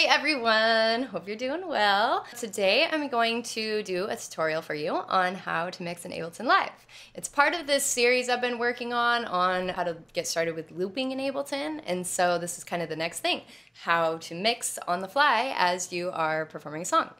Hey everyone, hope you're doing well. Today I'm going to do a tutorial for you on how to mix in Ableton Live. It's part of this series I've been working on on how to get started with looping in Ableton and so this is kind of the next thing, how to mix on the fly as you are performing a song.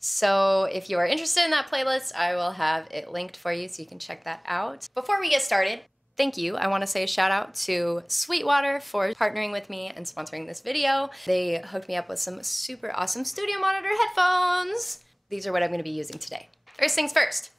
So if you are interested in that playlist, I will have it linked for you so you can check that out. Before we get started, Thank you. I want to say a shout out to Sweetwater for partnering with me and sponsoring this video. They hooked me up with some super awesome studio monitor headphones. These are what I'm going to be using today. First things first.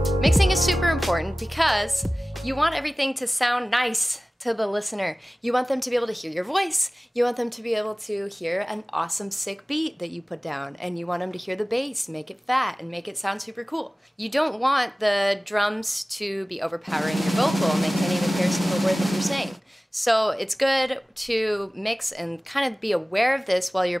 Mixing is super important because you want everything to sound nice to the listener. You want them to be able to hear your voice. You want them to be able to hear an awesome, sick beat that you put down. And you want them to hear the bass, make it fat, and make it sound super cool. You don't want the drums to be overpowering your vocal and they can't even hear a single word that you're saying. So it's good to mix and kind of be aware of this while you're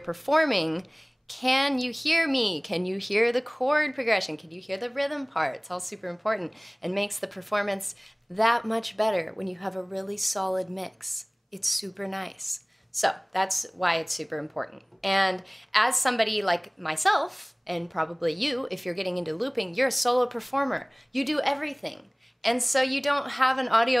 performing can you hear me? Can you hear the chord progression? Can you hear the rhythm part? It's all super important and makes the performance that much better when you have a really solid mix. It's super nice. So that's why it's super important. And as somebody like myself, and probably you, if you're getting into looping, you're a solo performer. You do everything. And so you don't have an audio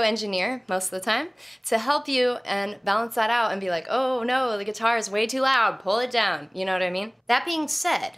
engineer most of the time to help you and balance that out and be like, oh no, the guitar is way too loud, pull it down. You know what I mean? That being said,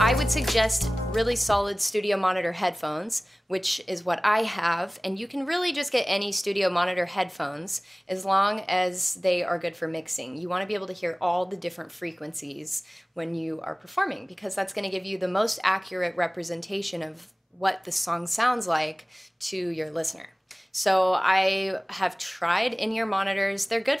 I would suggest really solid studio monitor headphones, which is what I have, and you can really just get any studio monitor headphones as long as they are good for mixing. You want to be able to hear all the different frequencies when you are performing because that's going to give you the most accurate representation of what the song sounds like to your listener. So I have tried in-ear monitors. They're good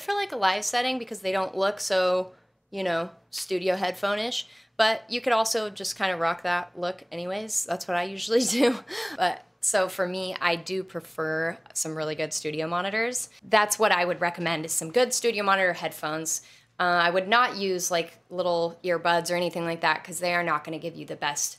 for like a live setting because they don't look so, you know, studio headphone-ish but you could also just kind of rock that look anyways. That's what I usually do. but so for me, I do prefer some really good studio monitors. That's what I would recommend is some good studio monitor headphones. Uh, I would not use like little earbuds or anything like that because they are not going to give you the best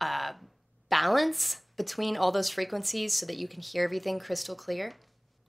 uh, balance between all those frequencies so that you can hear everything crystal clear.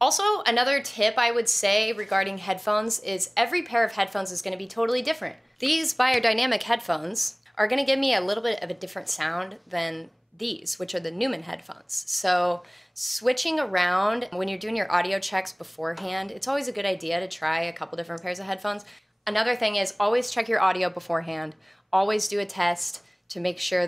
Also, another tip I would say regarding headphones is every pair of headphones is going to be totally different. These Beyerdynamic headphones are gonna give me a little bit of a different sound than these, which are the Neumann headphones. So switching around when you're doing your audio checks beforehand, it's always a good idea to try a couple different pairs of headphones. Another thing is always check your audio beforehand. Always do a test to make sure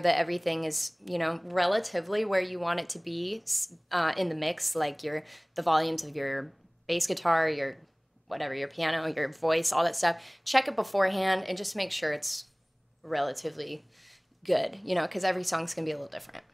that everything is, you know, relatively where you want it to be uh, in the mix, like your the volumes of your bass guitar, your whatever, your piano, your voice, all that stuff, check it beforehand and just make sure it's relatively good, you know, because every song's gonna be a little different.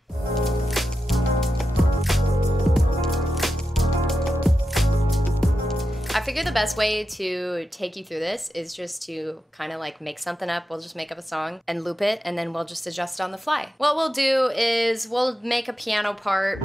I figure the best way to take you through this is just to kind of like make something up. We'll just make up a song and loop it, and then we'll just adjust on the fly. What we'll do is we'll make a piano part,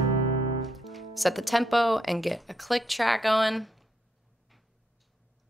set the tempo, and get a click track going.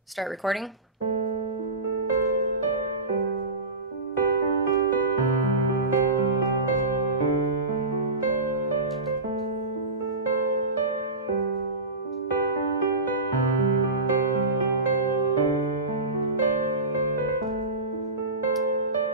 Start recording.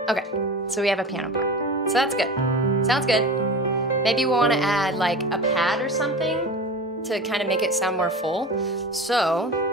Okay, so we have a piano part. So that's good. Sounds good. Maybe we want to add like a pad or something to kind of make it sound more full. So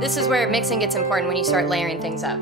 this is where mixing gets important when you start layering things up.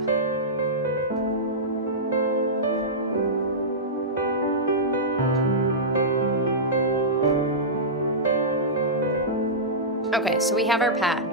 Okay, so we have our pad.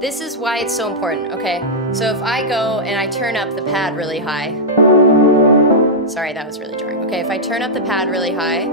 This is why it's so important, okay? So if I go and I turn up the pad really high, sorry, that was really jarring. Okay, if I turn up the pad really high,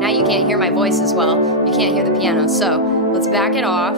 now you can't hear my voice as well. You can't hear the piano. So Let's back it off.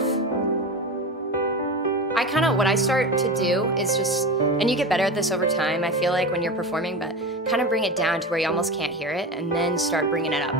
I kind of, what I start to do is just, and you get better at this over time, I feel like when you're performing, but kind of bring it down to where you almost can't hear it and then start bringing it up.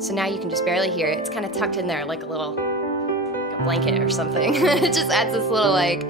So now you can just barely hear it. It's kind of tucked in there like a little like a blanket or something. it just adds this little like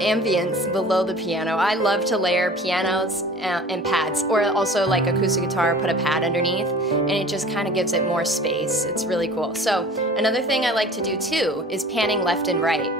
ambience below the piano. I love to layer pianos uh, and pads, or also like acoustic guitar, put a pad underneath, and it just kind of gives it more space. It's really cool. So another thing I like to do too is panning left and right.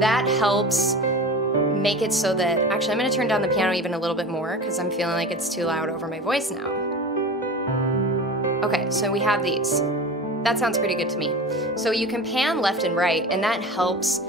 That helps make it so that, actually I'm gonna turn down the piano even a little bit more because I'm feeling like it's too loud over my voice now. Okay, so we have these. That sounds pretty good to me. So you can pan left and right, and that helps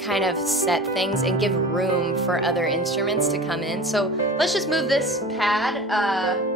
kind of set things and give room for other instruments to come in. So let's just move this pad. Uh,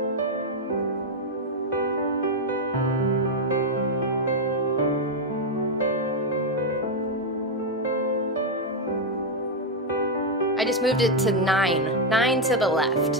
I just moved it to nine, nine to the left.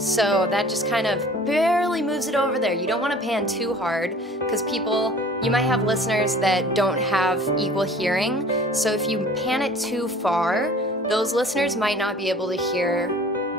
So that just kind of barely moves it over there. You don't want to pan too hard because people, you might have listeners that don't have equal hearing. So if you pan it too far, those listeners might not be able to hear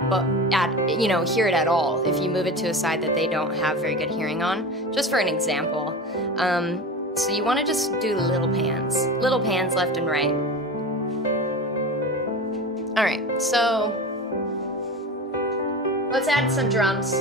but at you know hear it at all if you move it to a side that they don't have very good hearing on just for an example um, so you want to just do little pans little pans left and right all right so Let's add some drums.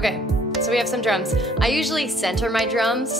Okay, so we have some drums. I usually center my drums.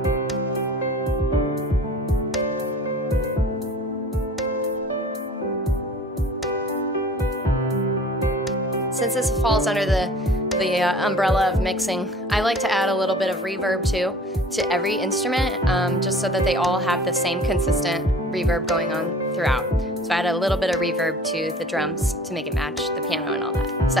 Since this falls under the, the uh, umbrella of mixing, I like to add a little bit of reverb too to every instrument um, just so that they all have the same consistent reverb going on throughout. So I add a little bit of reverb to the drums to make it match the piano and all that. So,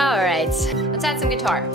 all right, let's add some guitar.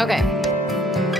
Okay,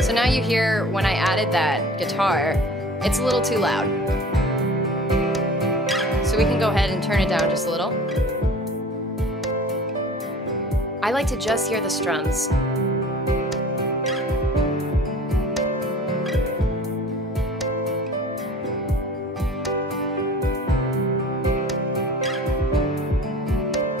so now you hear when I added that guitar, it's a little too loud. So we can go ahead and turn it down just a little. I like to just hear the strums.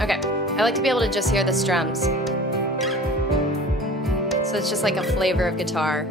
Okay, I like to be able to just hear the strums. So it's just like a flavor of guitar.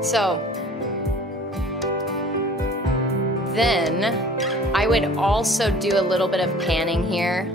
So then I would also do a little bit of panning here.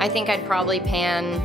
I think I'd probably pan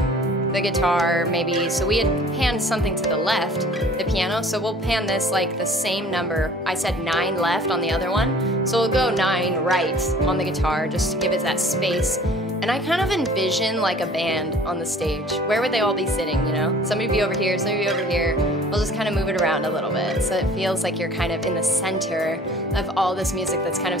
the guitar maybe, so we had panned something to the left, the piano, so we'll pan this like the same number. I said nine left on the other one, so we'll go nine right on the guitar just to give it that space. And I kind of envision like a band on the stage. Where would they all be sitting, you know? Somebody be over here, somebody be over here. We'll just kind of move it around a little bit so it feels like you're kind of in the center of all this music that's kind of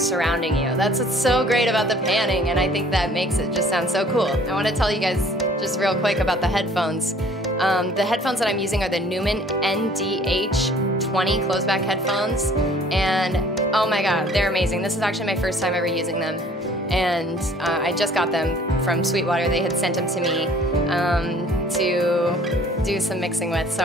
surrounding you. That's what's so great about the panning, and I think that makes it just sound so cool. I want to tell you guys just real quick about the headphones. Um, the headphones that I'm using are the Neumann NDH 20 closeback headphones, and oh my god, they're amazing. This is actually my first time ever using them and uh, I just got them from Sweetwater. They had sent them to me um, to do some mixing with, so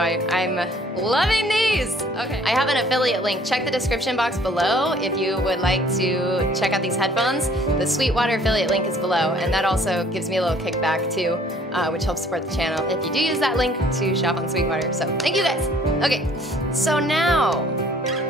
I, I'm loving these. Okay, I have an affiliate link. Check the description box below if you would like to check out these headphones. The Sweetwater affiliate link is below, and that also gives me a little kickback too, uh, which helps support the channel if you do use that link to shop on Sweetwater. So thank you guys. Okay, so now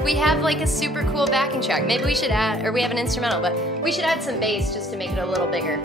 we have like a super cool backing track. Maybe we should add, or we have an instrumental, but we should add some bass just to make it a little bigger.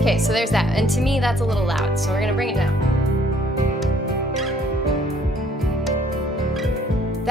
Okay, so there's that. And to me, that's a little loud, so we're gonna bring it down.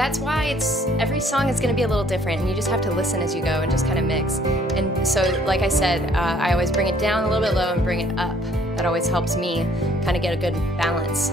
That's why it's every song is going to be a little different, and you just have to listen as you go and just kind of mix. And so, like I said, uh, I always bring it down a little bit low and bring it up. That always helps me kind of get a good balance.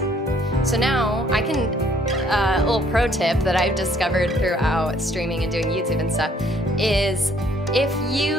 So now I can. Uh, a little pro tip that I've discovered throughout streaming and doing YouTube and stuff is if you,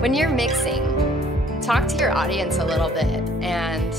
when you're mixing, talk to your audience a little bit and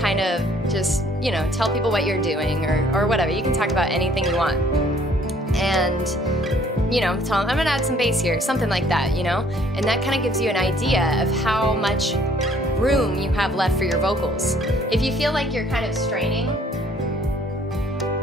kind of just, you know, tell people what you're doing or, or whatever. You can talk about anything you want. And, you know, tell them, I'm gonna add some bass here, something like that, you know? And that kind of gives you an idea of how much room you have left for your vocals. If you feel like you're kind of straining,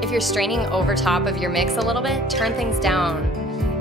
if you're straining over top of your mix a little bit, turn things down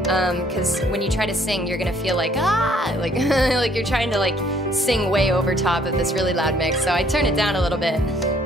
because um, when you try to sing, you're gonna feel like ah, like like you're trying to like sing way over top of this really loud mix. So I turn it down a little bit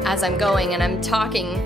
as I'm going and I'm talking.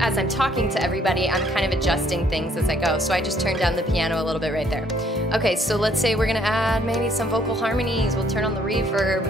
As I'm talking to everybody, I'm kind of adjusting things as I go. So I just turn down the piano a little bit right there. Okay, so let's say we're gonna add maybe some vocal harmonies. We'll turn on the reverb.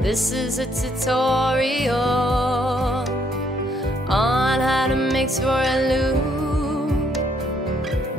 This is a tutorial on how to mix for a loop.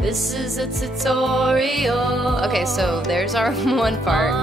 This is a tutorial. Okay, so there's our one part.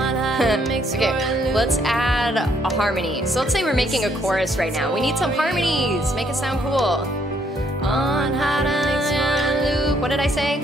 okay, let's add a harmony. So let's say we're making a chorus right now. We need some harmonies. Make it sound cool. On how to mix for a loop. What did I say?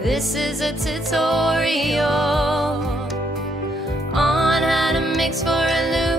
This is a tutorial on how to mix for a loop.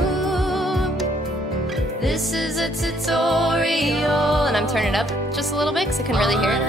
This is a tutorial. And I'm turning it up just a little bit because I couldn't really hear it.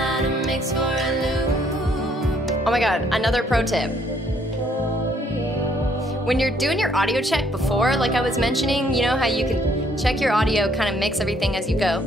Oh my god, another pro tip. When you're doing your audio check before, like I was mentioning, you know how you can check your audio, kind of mix everything as you go.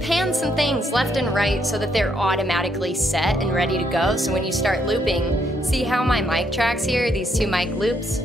Pan some things left and right so that they're automatically set and ready to go. So when you start looping, see how my mic tracks here, these two mic loops?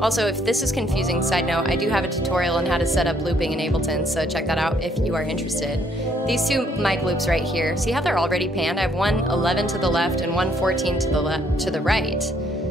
Also, if this is confusing, side note, I do have a tutorial on how to set up looping in Ableton, so check that out if you are interested. These two mic loops right here, see how they're already panned? I have one 11 to the left and one 14 to the to the right.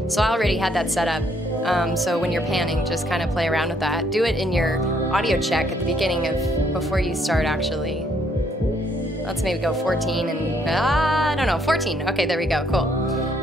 So I already had that set up. Um, so when you're panning, just kind of play around with that. Do it in your audio check at the beginning of before you start actually. Let's maybe go 14 and uh, I don't know, 14. Okay, there we go. Cool.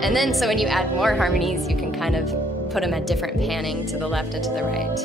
And then so when you add more harmonies, you can kind of put them at different panning to the left and to the right.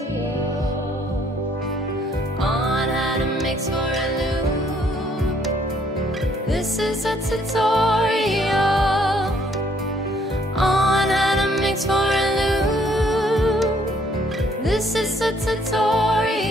On how to mix for a loop. This is a tutorial on how to mix for a loop. This is a tutorial.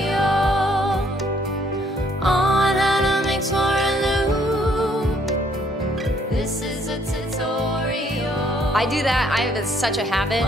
I do that. I have such a habit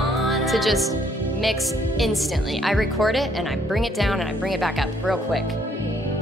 to just mix instantly. I record it and I bring it down and I bring it back up real quick.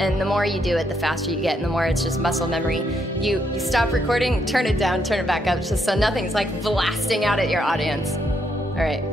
And the more you do it, the faster you get, and the more it's just muscle memory. You you stop recording, turn it down, turn it back up, just so nothing's like blasting out at your audience. All right.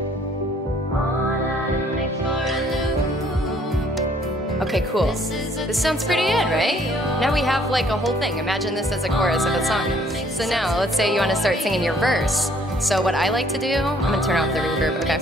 Okay, cool. This sounds pretty good, right? Now we have like a whole thing. Imagine this as a chorus of a song. So now, let's say you want to start singing your verse. So what I like to do, I'm gonna turn off the reverb, okay?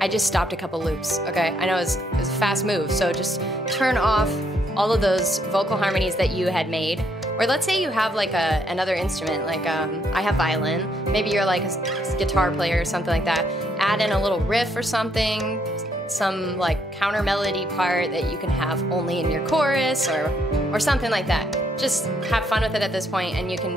I just stopped a couple loops, okay? I know it's, a fast move, so just turn off all of those vocal harmonies that you had made. Or let's say you have like a, another instrument, like um, I have violin. Maybe you're like a guitar player or something like that. Add in a little riff or something, some like counter melody part that you can have only in your chorus or, or something like that just have fun with it at this point and you can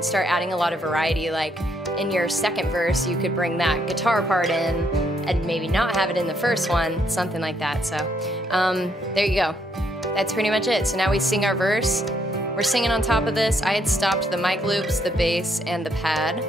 start adding a lot of variety. Like in your second verse you could bring that guitar part in and maybe not have it in the first one something like that. So um, there you go. That's pretty much it. So now we sing our verse. We're singing on top of this. I had stopped the mic loops the bass and the pad.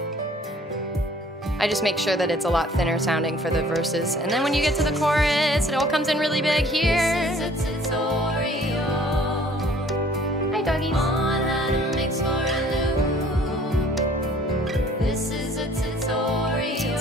I just make sure that it's a lot thinner sounding for the verses. And then when you get to the chorus, it all comes in really big here. Hi, doggies.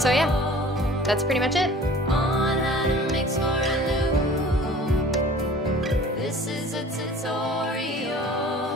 So yeah, that's pretty much it.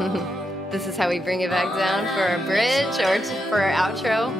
this is how we bring it back down for our bridge or for our outro.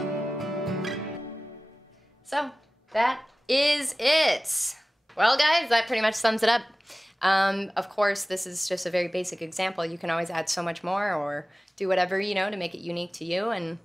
So that is it. Well, guys, that pretty much sums it up. Um, of course, this is just a very basic example. You can always add so much more or do whatever, you know, to make it unique to you. And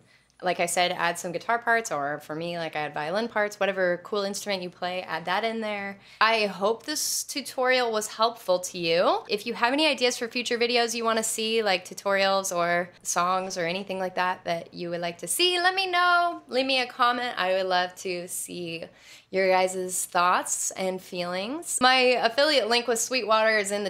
like I said, add some guitar parts, or for me, like I add violin parts, whatever cool instrument you play, add that in there. I hope this tutorial was helpful to you. If you have any ideas for future videos you want to see, like tutorials or songs or anything like that that you would like to see, let me know. Leave me a comment. I would love to see your guys' thoughts and feelings. My affiliate link with Sweetwater is in the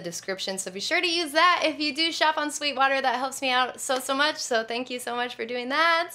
description, so be sure to use that if you do shop on Sweetwater. That helps me out so, so much, so thank you so much for doing that.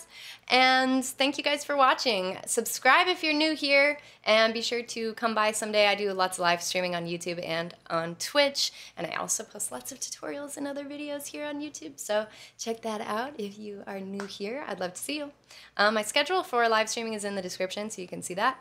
And thank you guys for watching. Subscribe if you're new here, and be sure to come by someday. I do lots of live streaming on YouTube and on Twitch, and I also post lots of tutorials and other videos here on YouTube, so check that out if you are new here. I'd love to see you. Um, my schedule for live streaming is in the description, so you can see that.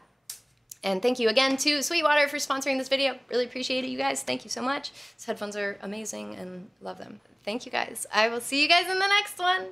And thank you again to Sweetwater for sponsoring this video. Really appreciate it, you guys. Thank you so much. These headphones are amazing and love them. Thank you guys. I will see you guys in the next one.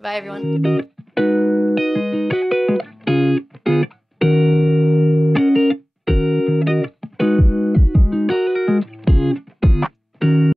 Bye, everyone.